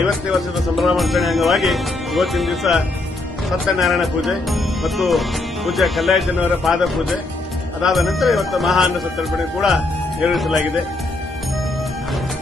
ಐವತ್ತನೇ ವರ್ಷದ ಸಂಭ್ರಮಾಚರಣೆ ಅಂಗವಾಗಿ ಇವತ್ತಿನ ದಿವಸ ಸತ್ಯನಾರಾಯಣ ಪೂಜೆ ಮತ್ತು ಪೂಜೆ ಕಲ್ಯಾಣಜನವರ ಪಾದ ಪೂಜೆ. ಅದಾದ ನಂತರ ಇವತ್ತು ಮಹಾನ್ನ ಸತ್ತರ್ಪಣೆ ಕೂಡ ನಿರ್ವಹಿಸಲಾಗಿದೆ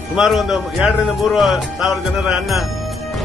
ಸುಮಾರು ಒಂದು ಎರಡರಿಂದ ಮೂರು ಸಾವಿರ ಜನರ ಅನ್ನ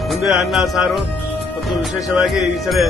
ಮುಂದೆ ಅನ್ನ, ಸಾರು ಮತ್ತು ವಿಶೇಷವಾಗಿ ಈ ಸರಿ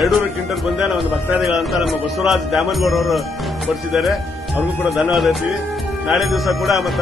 ಎರಡೂರು ಕ್ವಿಂಟಲ್ ಬಂದೇನ ಒಂದು ಭಕ್ತಾದಿಗಳಂತ ನಮ್ಮ ಬಸವರಾಜ್ ದ್ಯಾಮನಗೌಡ ಅವರು ಕೊಡಿಸಿದ್ದಾರೆ. ಅವ್ರಿಗೂ ಕೂಡ ಧನ್ಯವಾದ ಹೇಳ್ತೀವಿ. ನಾಳೆ ದಿವಸ ಕೂಡ ಮತ್ತ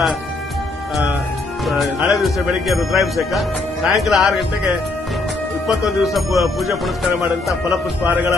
ನಾಳೆ ದಿವಸ ಬೆಳಿಗ್ಗೆ ರುದ್ರಾಭಿಷೇಕ, ಸಾಯಂಕಾಲ ಆರು ಗಂಟೆಗೆ ಇಪ್ಪತ್ತೊಂದು ದಿವಸ ಪೂಜೆ ಪುನಸ್ಕಾರ ಮಾಡಿದಂತ ಫಲಪುಷ್ಪಹಾರಗಳ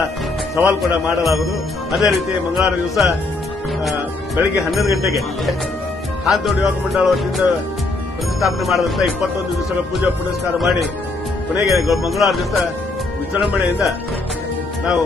ಸವಾಲು ಕೂಡ ಮಾಡಲಾಗುವುದು. ಅದೇ ರೀತಿ ಮಂಗಳವಾರ ದಿವಸ ಬೆಳಿಗ್ಗೆ ಹನ್ನೊಂದು ಗಂಟೆಗೆ ಹಾತೋಡಿ ಯುವಕ ಮಂಡಳ ವತಿಯಿಂದ ಪ್ರತಿಷ್ಠಾಪನೆ ಮಾಡಿದಂತ ಇಪ್ಪತ್ತೊಂದು ದಿವಸಗಳ ಪೂಜೆ ಪುನಸ್ಕಾರ ಮಾಡಿ ಕೊನೆಗೆ ಮಂಗಳವಾರ ದಿವಸ ವಿಜೃಂಭಣೆಯಿಂದ ನಾವು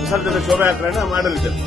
ವಿಸರ್ಜನೆ ಶೋಭಾಯಾತ್ರೆಯನ್ನು ಮಾಡಲಿದ್ದೇವೆ.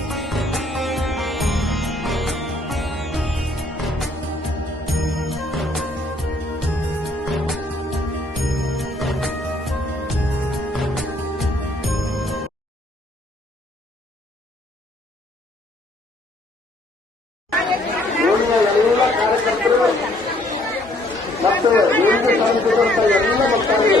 ಮತ್ತು ವೇದಿಕೆ ಸಾಧಿಸಿದಂತ ಎಲ್ಲ ಮಕ್ಕಳಿಗೆ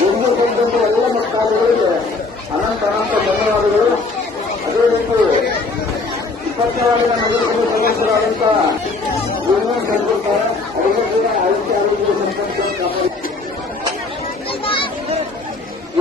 ಹಿಂದೂ ಬಂದಂತ ಎಲ್ಲ ಮಕ್ಕಳಿಗೆ ಅನಂತ ಅನಂತ ಧನ್ಯವಾದಗಳು. ಅದೇ ರೀತಿ ಇಪ್ಪತ್ತನೇ ನಗರದಲ್ಲಿ ಸದಸ್ಯರಾದಂತ ಯೂನಿಯನ್ ಕಲ್ಪಿರ್ತಾರೆ ಅವರಿಗೂ ಆಯ್ಕೆ ಆರೋಗ್ಯ ಸಂಪರ್ಕ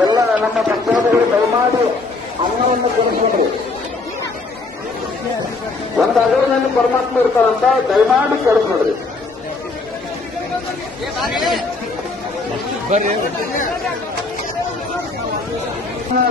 ಎಲ್ಲ ನಮ್ಮ ಪಕ್ಷದಲ್ಲಿ ದಯಮಾಡಿ ಅನ್ನವನ್ನು ಕೊಡಿಸ್ಕೊಂಡ್ರಿ ಒಂದು ಅಗಲಿನಲ್ಲಿ ಪರಮಾತ್ಮ ಇರ್ತಾರಂತ ದಯಮಾಡಿ ಕೇಳಿಸ್ ನೋಡ್ರಿ.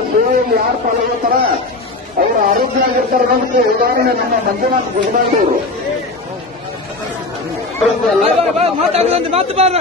ಸೇವೆಯಲ್ಲಿ ಯಾರು ಪಾಲ್ಗೊಳ್ತಾರ? ಅವರು ಆರೋಗ್ಯ ಆಗಿರ್ತಾರೆ ಅನ್ನೋದಕ್ಕೆ ಉದಾಹರಣೆ ನಮ್ಮ ಮಂಜುನಾಥ್ ಗುಜರಾತ್ ಅವರು. ಮಾತಾಡುವಂತೆ ಮಾತು ಬಾರ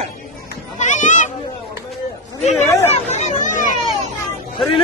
ಸರಿ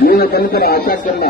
ದೀನ ಕನಕರ ಆಶಾಕರಣ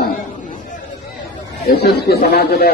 ಯಶಸ್ವಿ ಸಮಾಜದ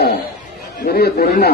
ಹಿರಿಯ ಧುರೀಣ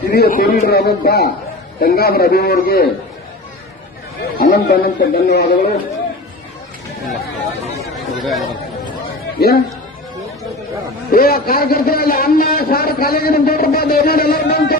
ಹಿರಿಯ ಧುರೀಣರಾದಂತ ಗಂಗಾಧರ ರವಿ ಅವರಿಗೆ ಅನಂತ ಅನಂತ ಧನ್ಯವಾದಗಳು. ಏನ್ ಏ ಕಾರ್ಯಕರ್ತರಲ್ಲಿ ಅನ್ನ ಸಾರು ಕಾಲೇಜಿನ ದೊಡ್ಡ ದಯಮಾಡಿ ಎಲ್ಲರೂ ಬಂದು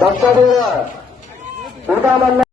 ಭಕ್ತಾದಿಗಳ ಊಟ